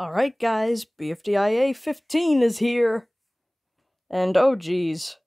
Alright, guys, BFDIA 15 is here. And oh, geez.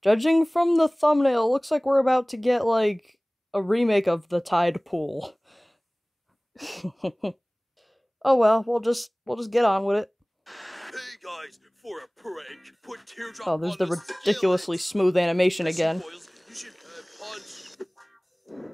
Judging from the thumbnail, looks like we're about to get, like, a remake of The Tide Pool. oh well, we'll just we'll just get on with it. Hey guys, for a put teardrop Oh, there's the the ridiculously smooth animation again. should uh.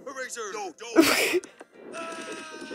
Eraser. No.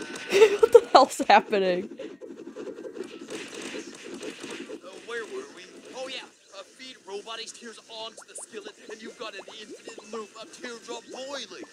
what the hell's happening? Uh, where were we? Oh yeah, uh, feed robotics tears onto the skillet, and you've got an infinite loop of teardrop boiling.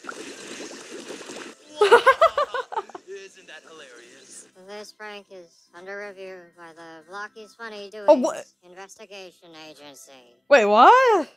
Isn't that hilarious? This prank is under review by the Blocky's Funny Doings Oh, what? Investigation Agency. Wait, what?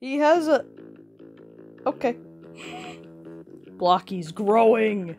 He has a. Okay. Blocky's growing.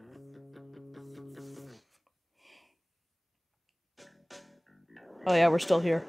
Oh yeah, we're still here.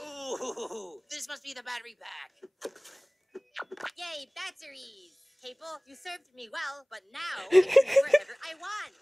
Ooh, this must be the battery pack. Yay, batteries! Cable, you served me well, but now I can do wherever I want.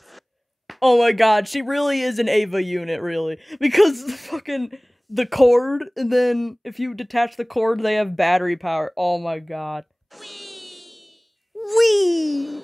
Oh my god, she really is an EVA unit, really. Because the fucking the cord, and then if you detach the cord, they have battery power. Oh my god. Whee! Wee!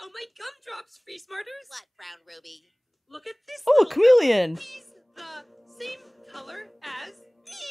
Oh my gumdrops, free smarters! What, Brown Ruby? Look at this. Oh, a chameleon. guy. He's the same color as me.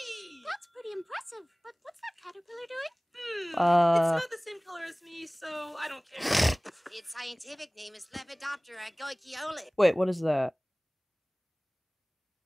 That's pretty impressive. But what's that caterpillar doing? Hmm. Uh. it's not the same color as me, so I don't care. Its scientific name is Lepidoptera goikioli. Wait, what is that?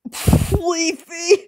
Leafy.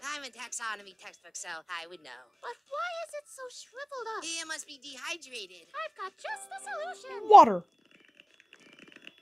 I'm in taxonomy textbook, so I would know. But why is it so shriveled up? It must be dehydrated. I've got just the solution. Water.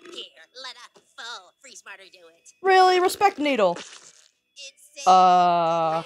Here, let a full free smarter do it. Really? Respect needle. It's Uh.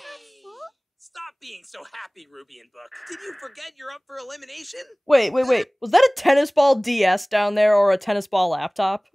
Stop being so happy, Ruby and Book. Did you forget you're up for elimination? Wait, wait, wait. Was that a tennis ball DS down there or a tennis ball laptop?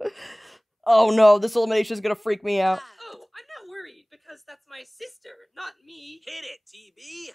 Oh no, this elimination is gonna freak me out. Oh, I'm not worried because that's my sister, not me. Hit it, TB.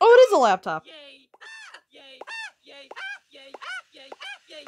Oh, it is a laptop. Yay! Ah! Yay! Ah, ah, ah, yay! Yay! Yay! Yay! Yay!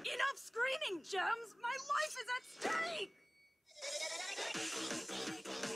Enough screaming, Gems! My life is at stake!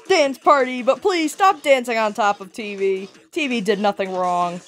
Dance party, but please stop dancing on top of TV. TV did nothing wrong.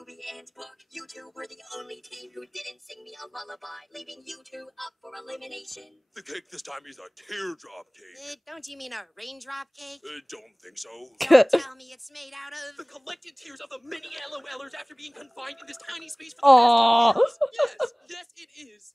Ruby and Book, you two were the only team who didn't sing me a lullaby, leaving you two up for elimination. The cake this time is a teardrop cake. Uh, don't you mean a raindrop cake? Uh, don't think so. Don't tell me it's made out of... The collected tears of the many LOLers after being confined in this tiny space for the past. Yes, yes, it is.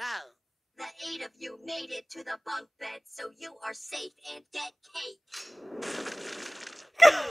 Oh. The eight of you made it to the bunk bed, so you are safe and get cake.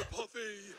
Puffy.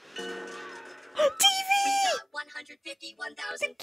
We got 151,540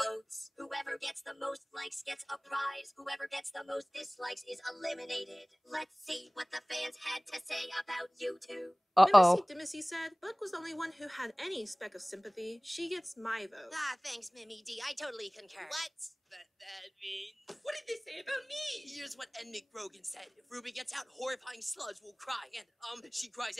votes. Whoever gets the most likes gets a prize. Whoever gets the most dislikes is eliminated. Let's see what the fans had to say about you two. Uh oh. Dimissy said Book was the only one who had any speck of sympathy. She gets my vote. Ah, thanks, Mimi D. I totally concur. What? That, that means. What did they say about me? Here's what Ed McBrogan said. If Ruby gets out, horrifying sludge will cry, and, um, she cries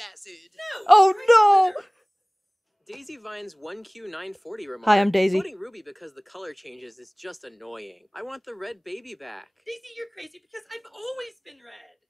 acid. No. Oh no! Daisy Vine's 1Q940 remark. Hi, I'm Daisy. Voting Ruby because the color changes is just annoying. I want the red baby back. Daisy, you're crazy because I've always been red.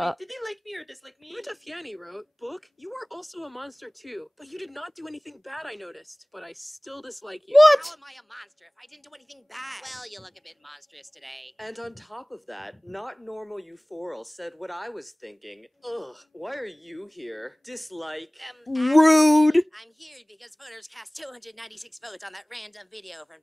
Uh, did they like me or dislike me? Rita Fiani wrote, Book, you are also a monster too, but you did not do anything bad, I noticed. But I still dislike you. What? How am I a monster if I didn't do anything bad? Well, you look a bit monstrous today. And on top of that, not normal Euphoral said what I was thinking. Ugh, why are you here? Dislike. Um, Rude. I'm here because voters cast 296 votes on that random video from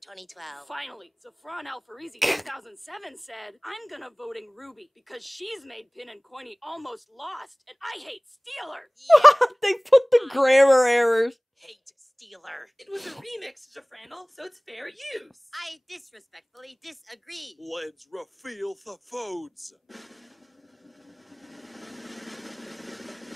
2012. Finally, Zafran Alfarizi 2007 said, I'm gonna voting Ruby because she's made Pin and Coiny almost lost, and I hate Steeler. Yeah, they put the grammar errors. hate stealer. It was a remix, Jafrandel, so it's fair use. I disrespectfully disagree. Let's reveal the votes.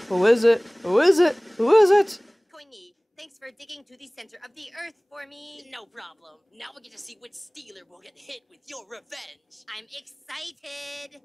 Who is it? Who is it? Who is it? Coiny, thanks for digging to the center of the earth for me. No problem. Now we get to see which Steeler will get hit with your revenge. I'm excited.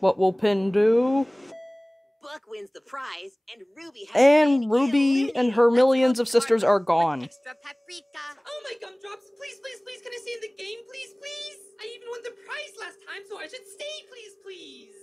What will Pin do? Book wins the prize, and Ruby has And Ruby and her millions of sisters are gone. Extra. Oh my gumdrops! Please, please, please, can I stay in the game, please, please? I even won the prize last time, so I should stay, please, please.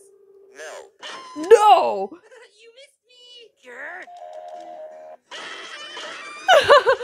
No. No! you missed me. Grr.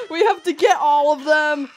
we have to get all of them.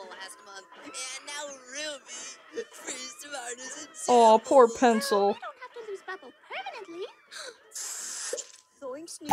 We last month, and now Ruby. Freeze tomatoes and Oh, poor pencil. We don't have to lose Bubble permanently. Zoink, Snoopy.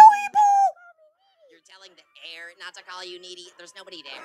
You're telling the air not to call you needy. There's nobody there.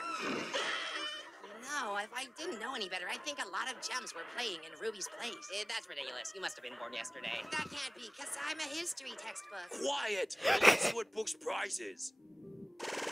No, if I didn't know any better, I'd think a lot of gems were playing in Ruby's place. Eh, that's ridiculous. You must have been born yesterday. That can't be, because I'm a history textbook. Quiet. Let's see what Book's prize is.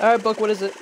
Alright, book, what is it?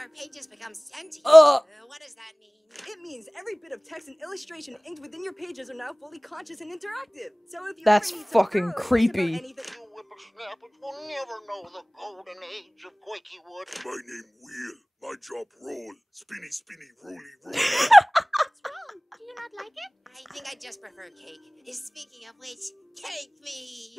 Your pages become sentient. Ugh. Uh, what does that mean? It means every bit of text and illustration inked within your pages are now fully conscious and interactive. So if you That's ever need some fucking thorough creepy. anything- You whippersnappers will never know the golden age of Quakey Wood. My name Wheel. My job roll. Spinny, spinny, roly, roly. What's wrong? Do you not like it? I think I just prefer cake. Speaking of which, cake me.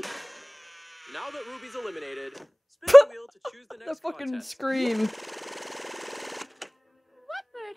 Now that Ruby's eliminated, spin the wheel to choose the That next fucking contest. scream.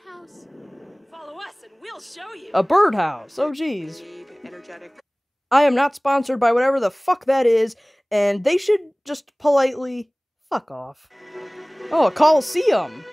What birdhouse? Follow us and we'll show you. A birdhouse. Oh, jeez. I am not sponsored by whatever the fuck that is, and they should just politely fuck off. Oh, a coliseum.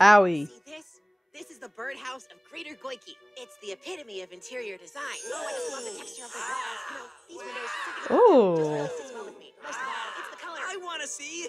Owie. See this? This is the birdhouse of Greater Goiky. It's the epitome of interior design. Oh, I just love the texture of the glass. You know, these windows. Just Ooh. really sits well with me. Most of all, it's the color. I want to see.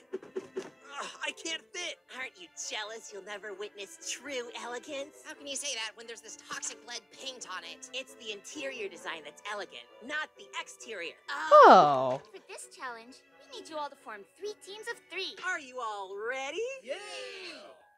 Ugh, I can't fit. Aren't you jealous you'll never witness true elegance? How can you say that when there's this toxic lead paint on it? It's the interior design that's elegant, not the exterior. Oh. oh. For this challenge, we need you all to form three teams of three. Are you all ready? Yeah!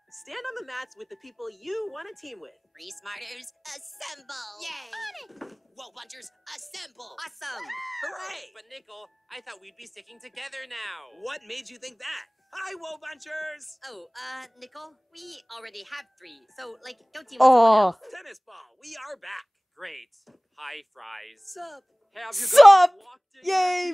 Stand on the mats with the people you want to team with. Free smarters, assemble! Yay! On it! Whoa, bunchers, assemble! Awesome. Hooray! But Nickel, I thought we'd be sticking together now. What made you think that? Hi, Woe Bunchers! Oh, uh, Nickel, we already have three, so like, don't team Aw. with someone. Tennis ball, we are back. Great. Hi, Fries. Sup? Have you Sup? guys locked in Yay,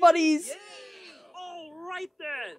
buddies. All right then.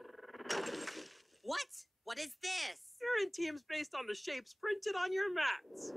What? What is this? You're in teams based on the shapes printed on your mats.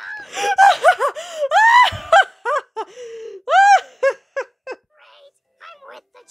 I'm with the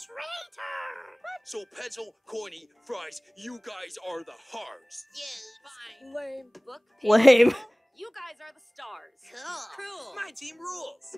traitor. So, Pencil, Coiny, Fries, you guys are the hearts. Yeah, fine. Lame. Book. Lame. You guys are the stars. Cool. Cruel. My team rules.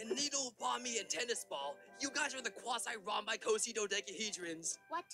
And Needle, Bomby, and Tennis Ball, you guys are the quasi-rhombicosidodecahedrons. What?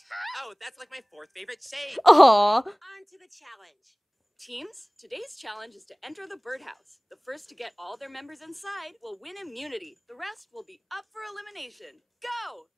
Oh, that's like my fourth favorite shape. Aw. On to the challenge. Teams, today's challenge is to enter the birdhouse. The first to get all their members inside will win immunity. The rest will be up for elimination. Go!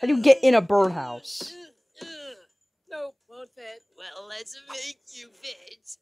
How do you get in a birdhouse? Nope, won't fit. Well, let's make you fit.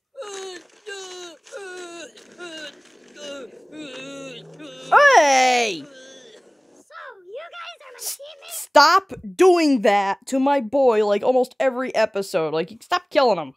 Hey! So, you guys are my teammates? Stop doing that to my boy like almost every episode. Like, stop killing him.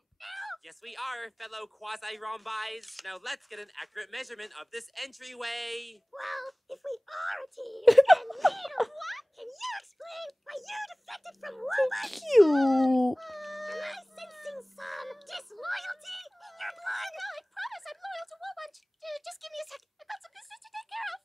Yes, we are, fellow quasi-rhombis. Now let's get an accurate measurement of this entryway. Well, if we are a team, then Needle, what? Can you explain why you defected from Woobus? Cute. Am I sensing some disloyalty in your blood? No, I promise I'm loyal to Woobunch. Dude, just give me a sec. I've got some business to take care of.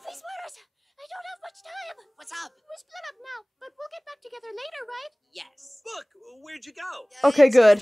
Face Murders, I don't have much time. What's up? We're split up now, but we'll get back together later, right? Yes. Look, where'd you go? Uh, Okay, just good.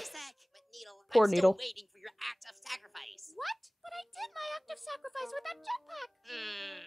A sec, but Needle, Poor I'm Needle. Still waiting for your act of sacrifice. What? But I did my act of sacrifice with that jetpack. Hmm.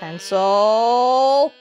Pencil.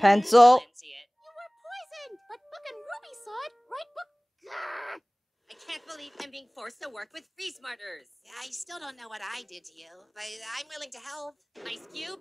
Pencil. Still didn't see it. You were poisoned, but Book and Ruby saw it, right, Book? Grr. I can't believe I'm being forced to work with free smarters. I still don't know what I did to you, but I'm willing to help. Ice Cube,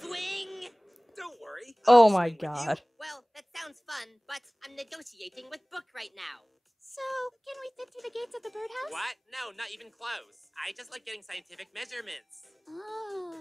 swing. Don't worry. Oh my god. Well, that sounds fun, but I'm negotiating with Book right now. So, can we fit through the gates of the birdhouse? What? No, not even close. I just like getting scientific measurements. Oh.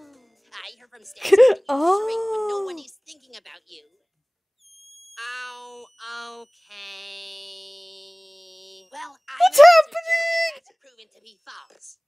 I hear from Stan oh. no one oh. is thinking about you. Oh, okay. Well, I What's happening? That's proven to be false.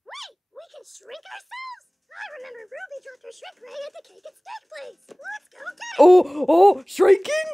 Wait, we can shrink ourselves? I remember Ruby dropped her shrink ray at the cake and steak place. Let's go get it. Oh, oh, shrinking?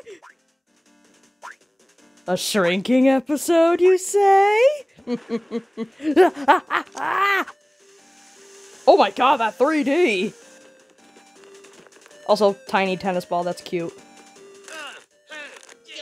A shrinking episode, you say? oh my god, that 3D! Also, tiny tennis ball, that's cute. Come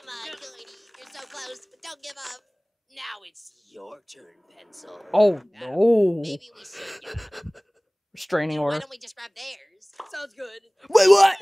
on, Coiny. You're so close, but don't give up. Now it's your turn, Pencil. Oh no. Maybe we should give up. Restraining Why don't we just grab theirs? Sounds good. Wait, what?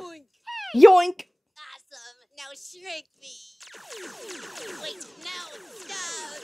Yoink. Yoink! Awesome. Now shrink me. Wait, no, stop.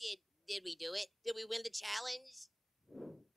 Did did we do it? Did we win the challenge?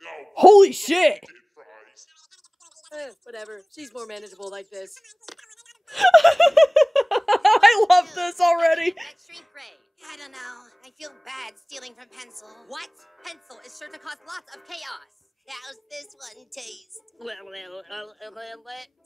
No. Holy shit! Eh, whatever. She's more manageable like this. I love this already. That shrink ray. I don't know. I feel bad stealing from Pencil. What? Pencil is sure to cause lots of chaos. How's this one taste?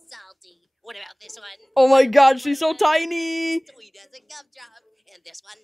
Salty. What about this one? Oh my god, she's so tiny! Sweet as a gumdrop. And this one?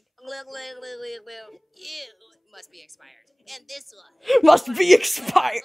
Ew. Must be expired. And this one? Must be expired.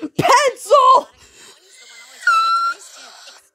Pencil!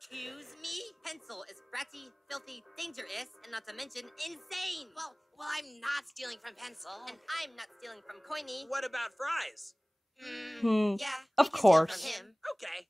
Excuse me? Pencil is bratty, filthy, dangerous, and not to mention insane. Well, well, I'm not stealing from Pencil. And I'm not stealing from Coiny. What about fries? Hmm. Yeah. Of course. Him. Okay.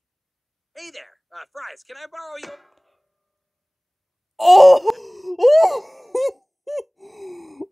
Hey there, uh, fries. Can I borrow your? Oh! Oh!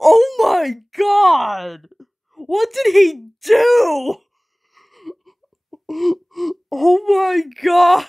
Oh my god! What did he do? Oh my god!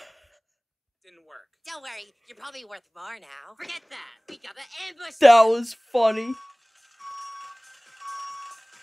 Didn't work. Don't worry, you're probably worth more now. Forget that. We got the ambush. That was funny.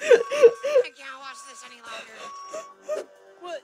I can't watch this any longer. What?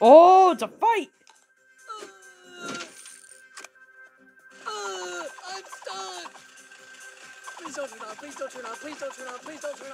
Oh, it's a fight! Uh, I'm stuck. Please don't turn off. Please don't turn off. Please don't turn off. Please don't turn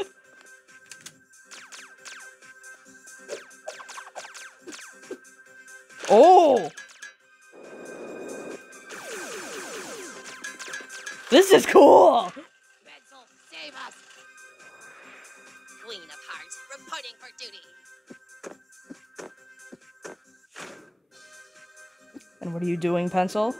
off. Oh! This is cool! Pencil, save us. Queen of Hearts, reporting for duty. And what are you doing, Pencil?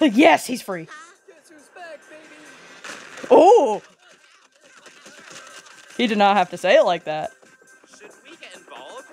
Yes, he's free. Guess who's back, baby? Oh! He did not have to say it like that. Should we get involved?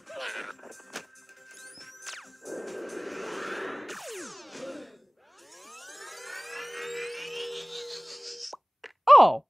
Oh.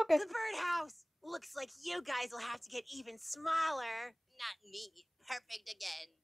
Okay. The birdhouse! Looks like you guys will have to get even smaller. Not me. Perfect again.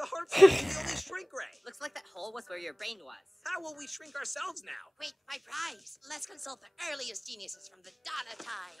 The heart's the only shrink ray. Looks like that hole was where your brain was. How will we shrink ourselves now? Wait, my prize. Let's consult the earliest geniuses from the dawn of time.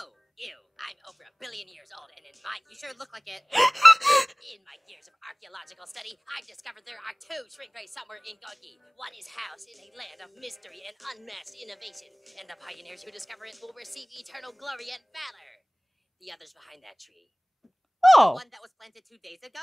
Oh, ew. I'm over a billion years old, and in my, you sure look like it. In my years of archaeological study, I've discovered there are two shrink rays somewhere in Goiky. One is housed in a land of mystery and unmatched innovation, and the pioneers who discover it will receive eternal glory and valor. The other's behind that tree. Oh. One that was planted two days ago?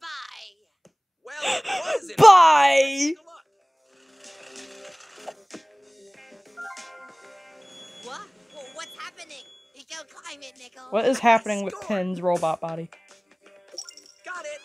Bye. Well, it was. in- Bye! Take a look. What? What's happening? Go climb it, What is happening with Pin's robot body? Got it.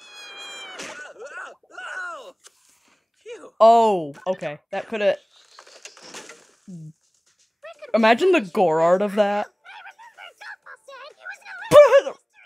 Whoa, whoa, whoa. Phew. Oh, okay. That could have. Imagine the gore art of that.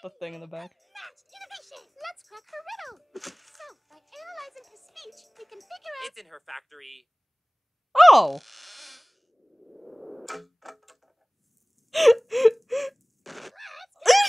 The, the thing in the back. Innovation. Let's crack her riddle. So, by analyzing her speech, we can figure out. It's in her factory. Oh!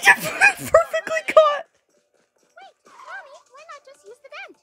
Perfectly caught! Wait, Mommy, why not just use the vent?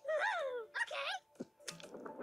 okay.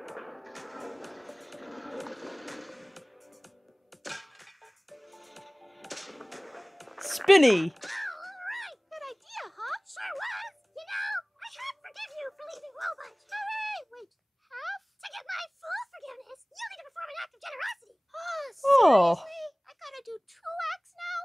Spinny. Alright, good idea, huh? Sure was. You know, I half forgive you for leaving Wobunch. Hooray! Wait, half? To get my full forgiveness, you'll need to perform an act of generosity. Oh, Oh. seriously? I gotta do two acts now?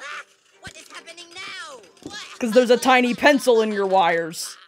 Ah, what is happening now? What? Because there's a tiny pencil in your wires.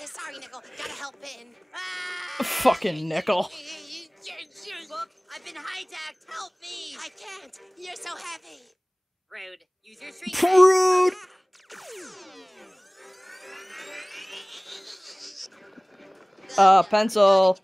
Eh, Sorry, Nickel. Gotta help in. Ah! Fucking nickel. Look, I've been hijacked. Help me! I can't. You're so heavy. Rude. Use your street. Prude. Uh, pencil.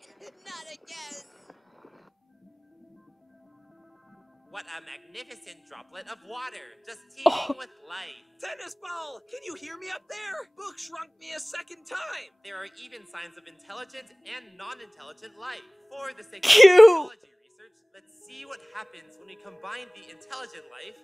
Intelligent and non-intelligent life. For the sake Cute. of biology research, let's see what happens when we combine the intelligent life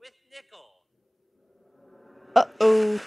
with nickel. Uh oh.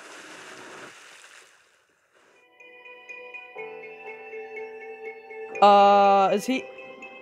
Uh, is he?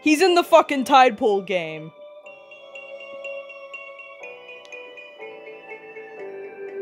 He's in the fucking tide pool game.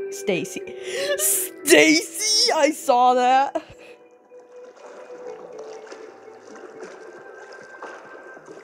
Stacy. Stacy, I saw that.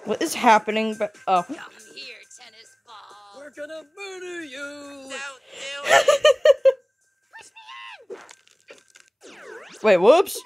What is happening? But oh, Come here, tennis ball. We're gonna murder you! wait, whoops.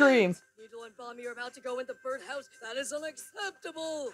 What is? Needle and Bomb, you're about to go in the birdhouse. That is unacceptable.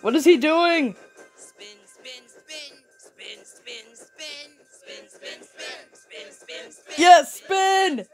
What is he doing? Spin, spin, spin, spin, spin, spin, spin, spin, spin, spin, spin, spin. Yes, spin.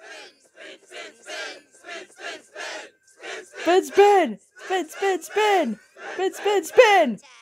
Spin, spin, spin, spin, spin, spin, spin, spin, spin. Oh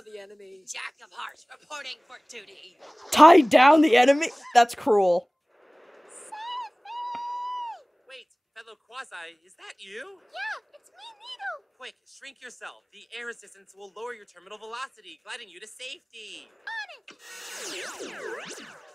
down the enemy. Jack of Hearts reporting for duty. Tie down the enemy. That's cruel. Wait, fellow Quasi, is that you? Yeah, it's me, Needle. Quick, shrink yourself. The air resistance will lower your terminal velocity, gliding you to safety. It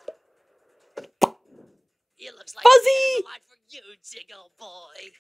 looks like Fuzzy! a lot for you, Jiggle Boy.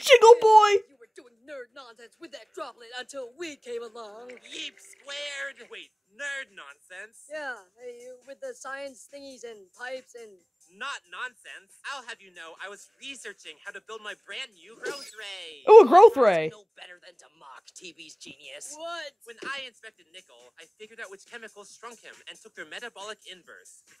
Jiggle boy. You were doing nerd nonsense with that droplet until we came along. Yeep squared. Wait, nerd nonsense. Yeah, hey, you- with the science thingies and pipes and Not nonsense. I'll have you know, I was researching how to build my brand new growth ray. Oh, a growth ray. No better than to mock TV's genius. what? When I inspected Nickel, I figured out which chemicals shrunk him and took their metabolic inverse. If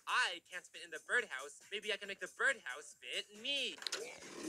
I can't fit in the birdhouse, maybe I can make the birdhouse fit me.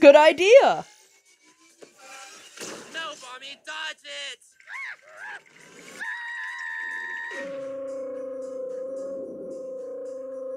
Good idea. No, Bomby, dodge it!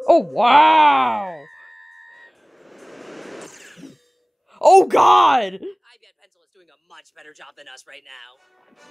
Oh wow. Oh god. I Pencil is doing a much better job than us right now.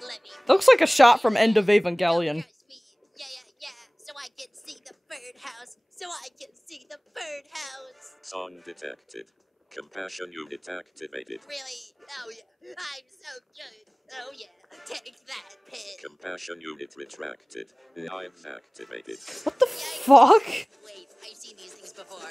Let me. Looks like a shot from End of Evangelion. Yeah, yeah, yeah. So I can see the birdhouse. So I can see the birdhouse. Song detected. Compassion unit activated. Really? Oh yeah. I'm so good. Oh yeah. Take that, pin. Compassion unit retracted. I've activated. What the fuck? Wait, I've seen these things before.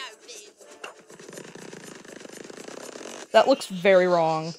Now I'm sharpened. That looks very wrong.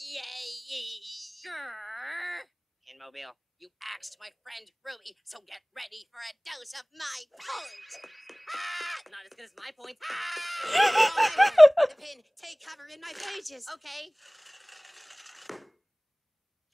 Yay! Grrr. Pinmobile, you axed my friend Ruby, so get ready for a dose of my point. Ah! Not as good as my point. Ah! the pin, take cover in my pages. Okay.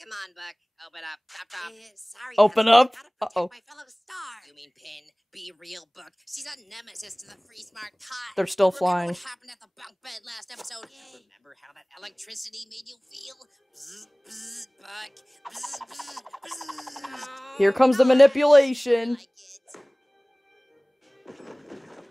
Come on, Buck. Open up. Top top. sorry. Open up. Uh oh. My fellow star. You mean Pin? Be real, Buck. She's a nemesis to the free smart cot. They're still Remember flying. What happened at the bunk bed last episode? Remember how that electricity made you feel? Bzz, bzz, Buck. Bzz, bzz, bzz. Here comes the manipulation.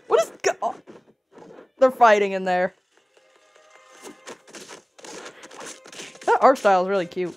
What is go- oh. They're fighting in there. That art style is really cute.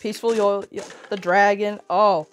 Peaceful, yo, yo- the dragon. Oh,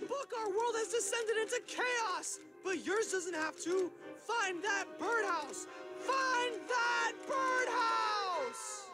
Look, our world has descended into chaos! But yours doesn't have to. Find that birdhouse! Find that birdhouse!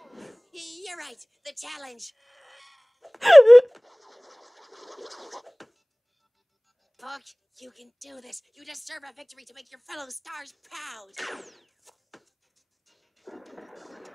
You're right. The challenge. Book, you can do this. You deserve a victory to make your fellow stars proud.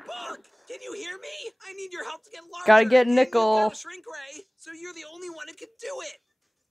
Book, can you hear me? I need your help to get larger. Gotta get Nickel. got a shrink ray, so you're the only one who can do it.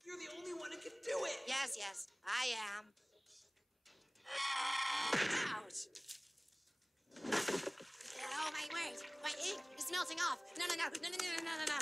You're the only one who can do it. Yes, yes, I am. Ouch. Oh my word! My ink is melting off. No, no, no, no, no, no, no, no, no.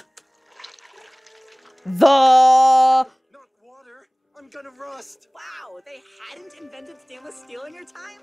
the Not water. I'm gonna rust. Wow, they hadn't invented stainless steel in your time?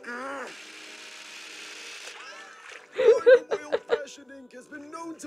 Old-fashioned ink has been known to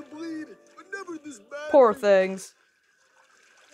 bleed, but never this bad. poor things.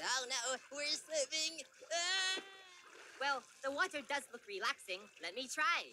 Oh no, we're slipping. Ah! Well, the water does look relaxing. Let me try.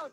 Ouch!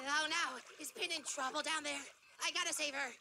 Oh no, is Pin in trouble down there? I gotta save her.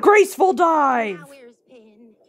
Graceful dive.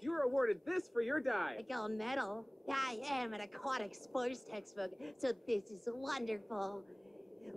Now where's Pin? You were awarded this for your dive. A gold medal. I am an aquatic sports textbook, so this is wonderful.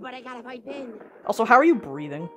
But I gotta find Pin. Also, how are you breathing?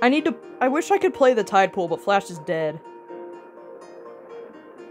I need to. I wish I could play the tide pool, but Flash is dead.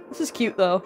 This is cute though.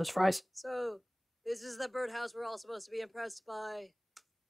There's fries. So, this is the birdhouse we're all supposed to be impressed by.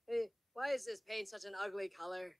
Hey, why is this paint such an ugly color?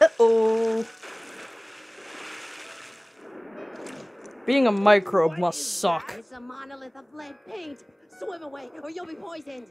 Uh oh. Being a microbe must suck. It's a monolith of lead paint. Swim away, or you'll be poisoned.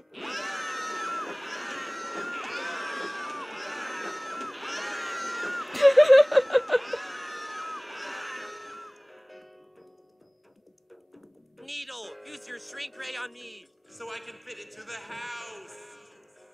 I can fit into the house.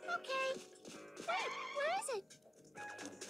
Okay. Where, where is it?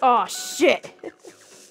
Oh shit!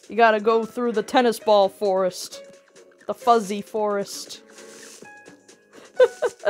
You gotta go through the tennis ball forest. The fuzzy forest.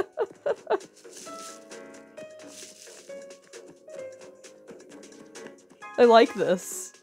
I like this.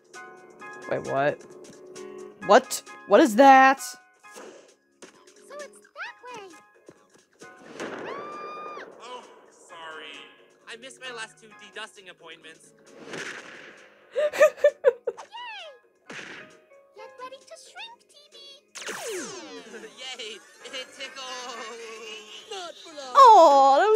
Wait, what? What? What is that?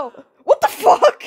Cute. What the fuck?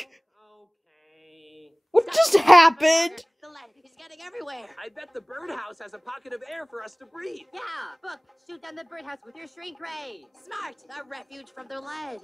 What just happened? The lead is getting everywhere. I bet the birdhouse has a pocket of air for us to breathe. Yeah, Book, shoot down the birdhouse with your shrink ray. Smart, a refuge from the lead.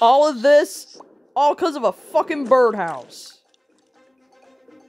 All of this, all because of a fucking birdhouse.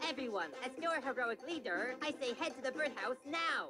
Everyone, as your heroic leader, I say head to the birdhouse now.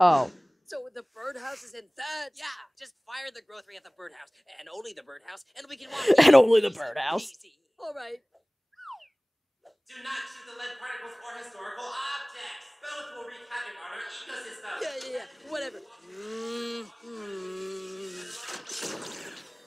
Oh. So the birdhouse is in that? Yeah, just fire the growth ray at the birdhouse, and only the birdhouse, and we can walk. And only the birdhouse. peasy. All right. Do not shoot the lead particles or historical objects. Both will wreak havoc on our ecosystem. Yeah, yeah, yeah. Whatever. Mm-hmm.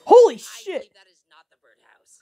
Holy I shit! that is not the birdhouse.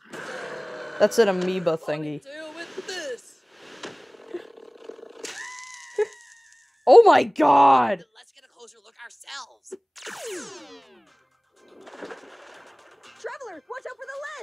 That's an amoeba thingy. Deal with this. Oh my god!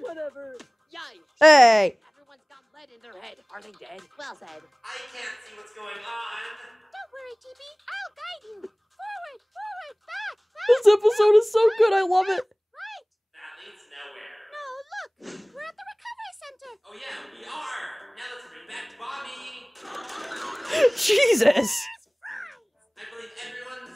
Whatever. Yikes! Hey! Everyone's got lead in their head. Are they dead? Well said. I can't see what's going on. Don't worry, TB. I'll guide you. Forward, forward, back, back. This episode is so good, I love it. Right. That leads nowhere. No, look. We're at the recovery center. Oh yeah, we are. Now let's bring back Bobby. Jesus!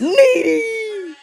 Needy!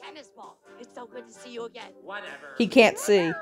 Tennis ball. It's so good to see you again. Whatever. He can't see. Uh,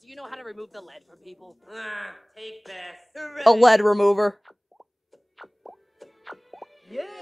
Do you know how to remove the lead from people? Ah, take this. A lead remover.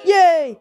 Yay!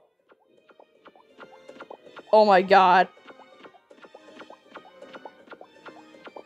Oh my god.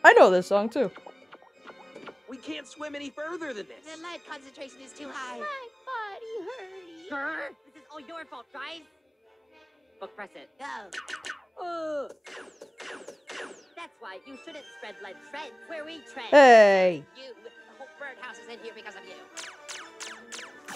I know this song too. We can't swim any further than this. The lead concentration is too high. My body hurting. Grr. This is all your fault, guys. Book press it. Go. That's why you shouldn't spread lead threads where we tread. Hey. You. The whole birdhouse is in here because of you.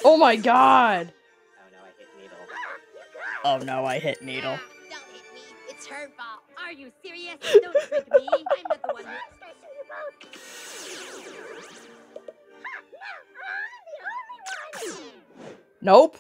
Oh my god. Oh no, I hit needle. Ah, oh no, I hit ah, needle. Don't hit me. It's her fault. Are you serious? Don't trick me. I'm not the one who. Nope.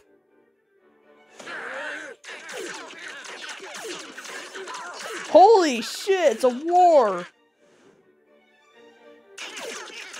Holy shit, it's a war.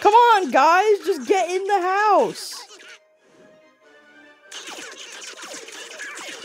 Come on, guys, just get in the house.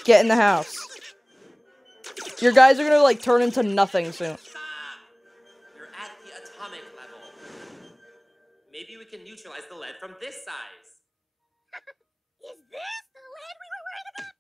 Get in the house. Your guys are gonna like turn into nothing soon. You're at the atomic level. Maybe we can neutralize the lead from this size. Is this the lead we were worried about?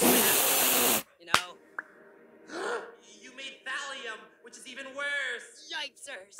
Uh, you know. you made thallium, which is even worse. Yikesers.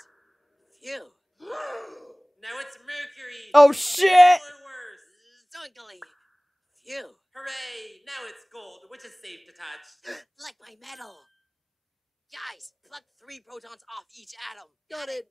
Phew. Now it's mercury. Oh shit! Or worse. Zoinkly. Phew. Hooray! Now it's gold, which is safe to touch. Like my metal. Guys, pluck three protons off each atom. Got it.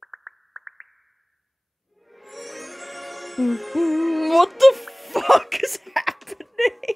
Mm-hmm. What the fuck is happening?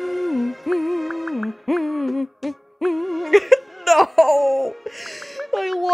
Mm-hmm.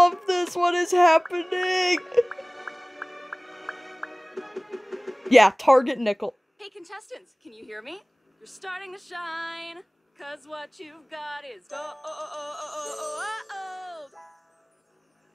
Love this. What is happening? Yeah, target nickel. Hey, contestants, can you hear me? You're starting to shine, cause what you've got is gold.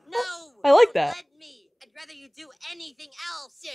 No! I like that. Let me. I'd rather you do anything else, you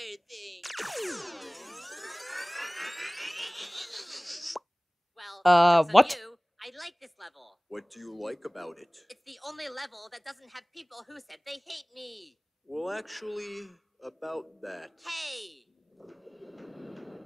well, Uh, what? You, I like this level. What do you like about it? It's the only level that doesn't have people who said they hate me. Well, actually, about that. Hey!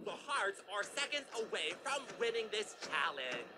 The Hearts are seconds away from winning this challenge.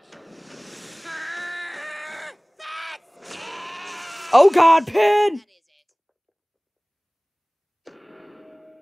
Oh god, pin!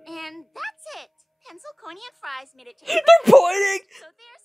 And that's it. Pencil, Coiny, and Fries made it to They're pointing! so they're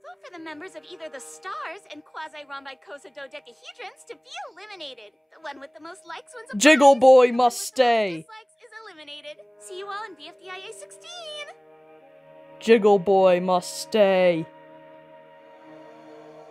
safe. Vote for the members of either the stars and quasi-rhombicosa dodecahedrons to be eliminated. The one with the most likes wins a Jiggle prize. boy must stay. Dislikes is eliminated. See you all in BFDIA 16. Jiggle boy must stay.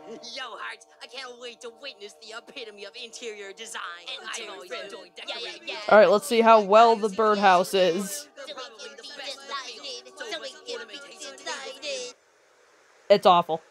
Yo, Hearts, I can't wait to witness the epitome of interior design. I've always enjoyed decorating. Yeah, yeah, Alright, let's see how well the birdhouse is. It's awful.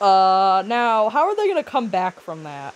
Uh, now, how are they gonna come back from that?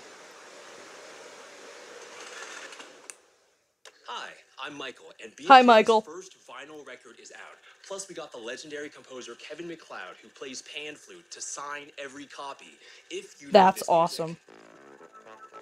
Hi, I'm Michael, and Hi, BFG's Michael. first vinyl record is out. Plus, we got the legendary composer Kevin MacLeod, who plays pan flute, to sign every copy. If you That's awesome.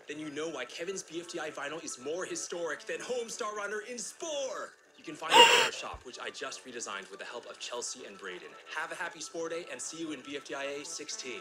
Then you know why Kevin's BFDI vinyl is more historic than Homestar Runner in Spore. You can find it in our shop, which I just redesigned with the help of Chelsea and Braden. Have a happy Spore Day, and see you in BFDIA 16.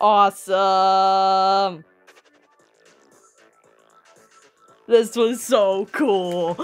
Awesome! This was so cool.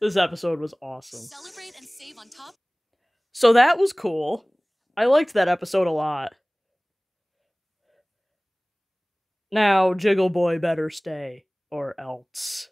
This episode was awesome. Celebrate and save on top. So that was cool. I liked that episode a lot. Now, Jiggle Boy better stay, or else.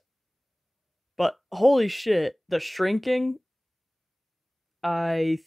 But holy shit, the shrinking. I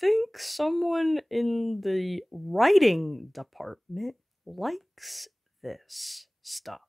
think someone in the writing department likes this stuff.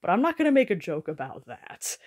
But I'm not gonna make a joke about that.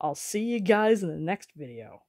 I'll see you guys in the next video.